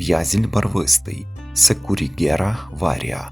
в'язіль барвистий, секурігера варіа.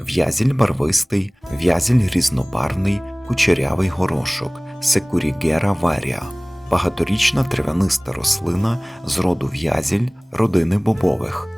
В'язіль барвистий, в'язіль різнобарний, кучерявий горошок, секурігера варіа. Багаторічна трав'яниста рослина з роду в'язіль родини бобових.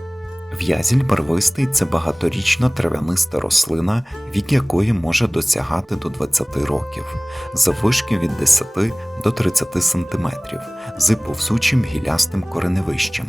В'язіль барвистий це багаторічна трав'яниста рослина, вік якої може досягати до 20 років, заввишки від 10 до 30 см, з повзучим гілястим кореневищем.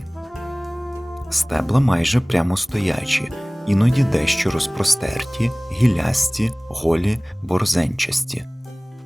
Стебла майже прямостоячі, іноді дещо розпростерті, гілясті, голі, борзенчасті.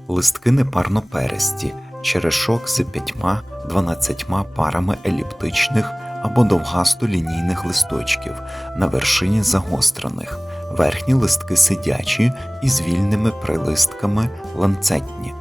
Листки непарнопересті, черешок з 5-12 парами еліптичних або довгасто-лінійних листочків, на вершині загострених, верхні листки сидячі і з вільними прилистками ланцетні.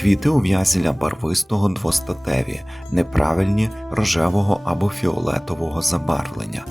Квіти у в'язіля барвистого двостатеві, неправильні рожевого або фіолетового забарвлення,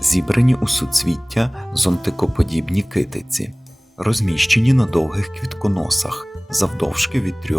зібрані у суцвіття зонтикоподібні китиці, розміщені на довгих квітконосах завдовжки від 3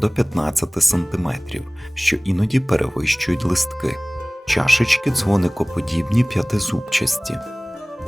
до 15 см, що іноді перевищують листки. Чашечки дзвоникоподібні п'ятизубчасті,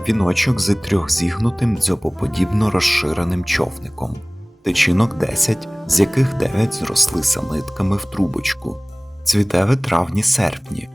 віночок з трьохзігнутим дзьобоподібно розширеним човником, тичинок 10, з яких 9 зрослися нитками в трубочку, цвіте в травні-серпні,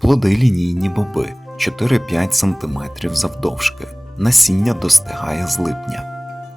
плоди лінійні боби 4-5 см завдовжки, насіння достигає з липня.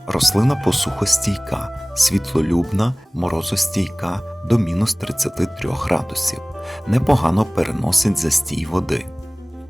Рослина посухостійка, світлолюбна, морозостійка до мінус 33 градусів, непогано переносить застій води.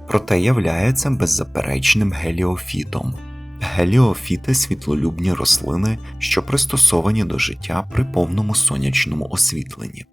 Проте являється беззаперечним геліофітом. Геліофіти світлолюбні рослини, що пристосовані до життя при повному сонячному освітленні.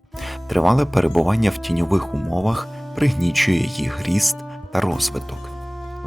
Тривале перебування в тіньових умовах пригнічує їх ріст та розвиток.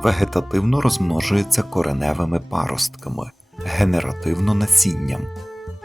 Вегетативно розмножується кореневими паростками генеративно насінням,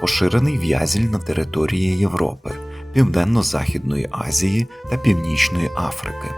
поширений в'язіль на території Європи, Південно-Західної Азії та Північної Африки.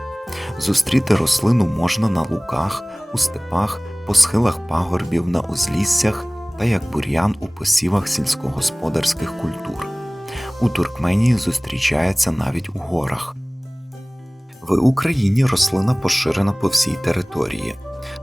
Зустріти рослину можна на луках, у степах, по схилах пагорбів на узліссях та як бур'ян у посівах сільськогосподарських культур. У Туркменії зустрічається навіть у горах. В Україні рослина поширена по всій території,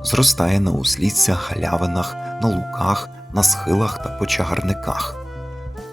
зростає на узліссях, галявинах, на луках, на схилах та по чагарниках.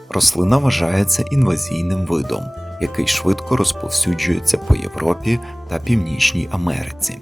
Рослина вважається інвазійним видом, який швидко розповсюджується по Європі та Північній Америці.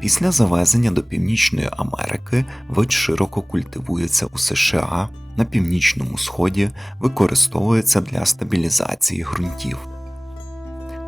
Після завезення до Північної Америки вид широко культивується у США, на північному сході використовується для стабілізації ґрунтів.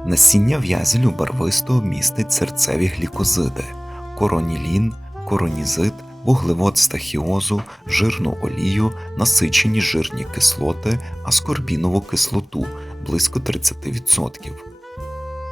Насіння в'язелю барвистого містить серцеві глікозиди, коронілін, коронізит, вуглевод стахіозу, жирну олію, насичені жирні кислоти, аскорбінову кислоту близько 30%.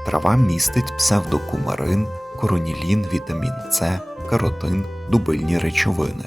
Трава містить псевдокумарин, коронілін, вітамін С, каротин, дубильні речовини.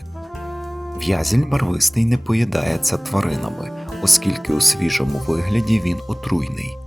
В'язіль барвистий не поїдається тваринами, оскільки у свіжому вигляді він отруйний.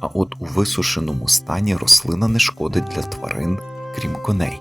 А от у висушеному стані рослина не шкодить для тварин, крім коней.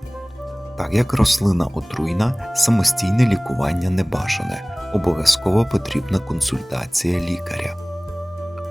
Так як рослина отруйна, самостійне лікування не бажане, обов'язково потрібна консультація лікаря.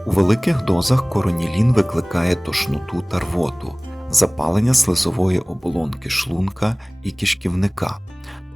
У великих дозах коронілін викликає тошноту та рвоту, запалення слизової оболонки шлунка і кишківника,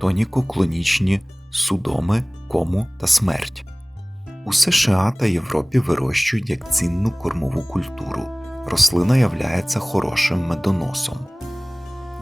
тоніко-клонічні судоми, кому та смерть. У США та Європі вирощують як цінну кормову культуру. Рослина являється хорошим медоносом,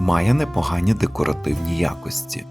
має непогані декоративні якості,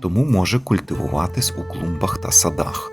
тому може культивуватись у клумбах та садах.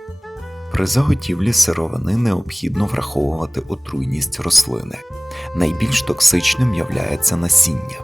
При заготівлі сировини необхідно враховувати отруйність рослини. Найбільш токсичним являється насіння.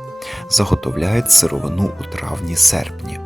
Заготовляють сировину у травні-серпні.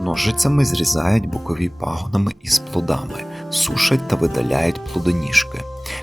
Ножицями зрізають бокові пагонами із плодами, сушать та видаляють плодоніжки.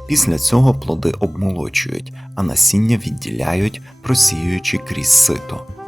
Після цього плоди обмолочують, а насіння відділяють, просіюючи крізь сито.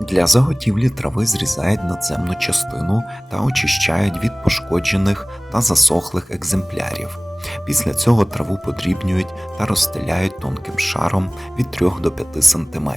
Для заготівлі трави зрізають надземну частину та очищають від пошкоджених та засохлих екземплярів. Після цього траву подрібнюють та розстеляють тонким шаром від 3 до 5 см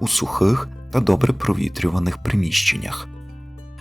у сухих та добре провітрюваних приміщеннях.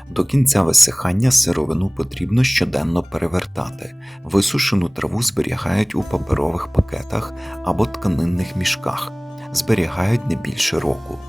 До кінця висихання сировину потрібно щоденно перевертати. Висушену траву зберігають у паперових пакетах або тканинних мішках, зберігають не більше року.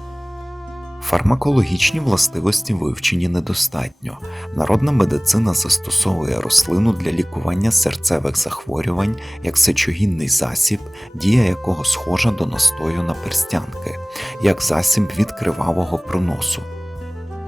Фармакологічні властивості вивчені недостатньо. Народна медицина застосовує рослину для лікування серцевих захворювань як сечогінний засіб, дія якого схожа до настою на перстянки, як засіб від кривавого проносу.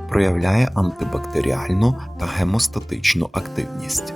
Проявляє антибактеріальну та гемостатичну активність.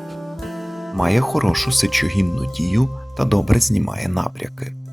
Має хорошу сечогінну дію та добре знімає набряки.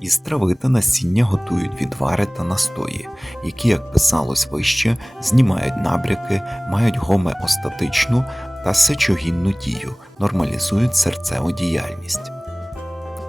Із трави та насіння готують відвари та настої, які, як писалось вище, знімають набряки, мають гомеостатичну та сечогінну дію, нормалізують серцеву діяльність.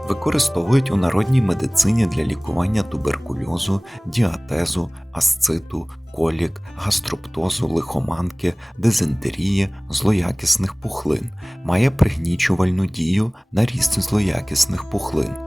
Використовують у народній медицині для лікування туберкульозу, діатезу, асциту, колік, гастроптозу, лихоманки, дизентерії, злоякісних пухлин, має пригнічувальну дію на ріст злоякісних пухлин.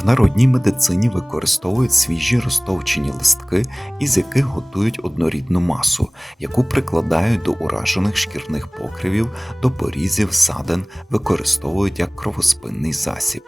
В народній медицині використовують свіжі розтовчені листки, із яких готують однорідну масу, яку прикладають до уражених шкірних покривів, до порізів, садин, використовують як кровоспинний засіб.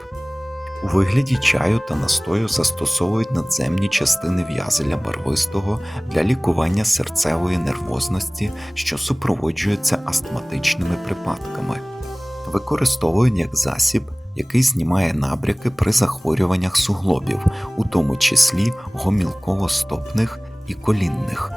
У вигляді чаю та настою застосовують надземні частини в'язеля барвистого для лікування серцевої нервозності, що супроводжується астматичними припадками. Використовують як засіб який знімає набряки при захворюваннях суглобів, у тому числі гомілково-стопних і колінних.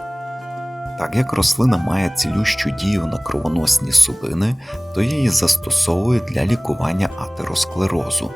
Так як рослина має цілющу дію на кровоносні судини, то її застосовують для лікування атеросклерозу.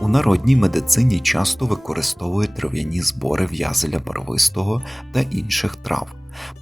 У народній медицині часто використовують трав'яні збори в'язеля барвистого та інших трав.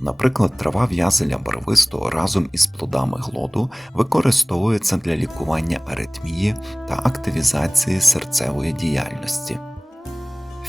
Наприклад, трава в'язеля барвистого разом із плодами глоду використовується для лікування аритмії та активізації серцевої діяльності.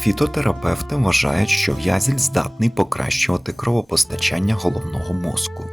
Фітотерапевти вважають, що в'язель здатний покращувати кровопостачання головного мозку.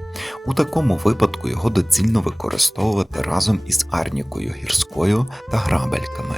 У такому випадку його доцільно використовувати разом із арнікою гірською та грабельками.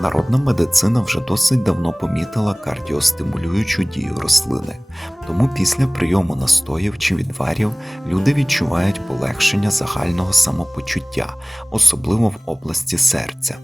Народна медицина вже досить давно помітила кардіостимулюючу дію рослини, тому після прийому настоїв чи відварів люди відчувають полегшення загального самопочуття, особливо в області серця.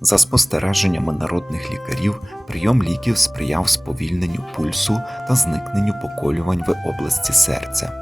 За спостереженнями народних лікарів, прийом ліків сприяв сповільненню пульсу та зникненню поколювань в області серця.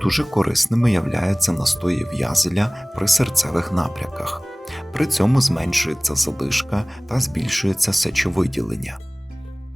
Дуже корисними являються настої в'язеля при серцевих напряках. При цьому зменшується задишка та збільшується сечовиділення.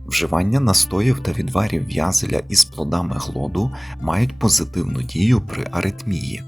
Вживання настоїв та відварів в'язеля із плодами глоду мають позитивну дію при аритмії.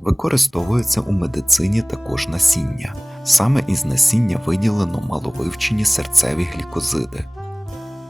Використовується у медицині також насіння. Саме із насіння виділено маловивчені серцеві глікозиди.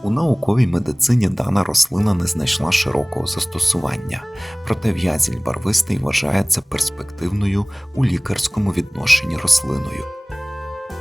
У науковій медицині дана рослина не знайшла широкого застосування, проте в'язіль барвистий вважається перспективною у лікарському відношенні рослиною.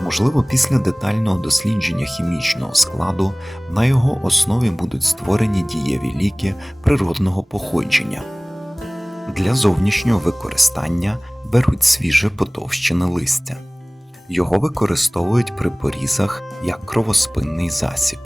Можливо, після детального дослідження хімічного складу на його основі будуть створені дієві ліки природного походження. Для зовнішнього використання беруть свіже потовщене листя. Його використовують при порізах як кровоспинний засіб.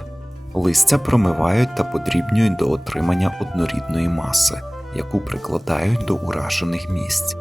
Листя промивають та подрібнюють до отримання однорідної маси, яку прикладають до уражених місць.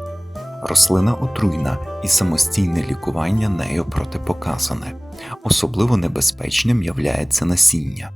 Рослина отруйна і самостійне лікування нею протипоказане. Особливо небезпечним являється насіння.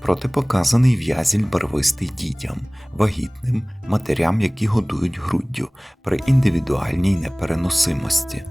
Протипоказаний в'язіль барвистий дітям, вагітним, матерям, які годують груддю при індивідуальній непереносимості.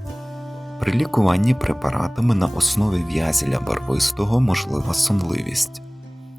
При лікуванні препаратами на основі в'язіля барвистого можлива сонливість.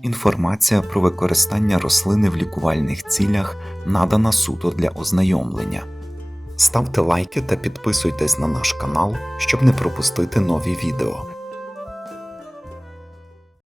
Інформація про використання рослини в лікувальних цілях надана суто для ознайомлення. Ставте лайки та підписуйтесь на наш канал, щоб не пропустити нові відео.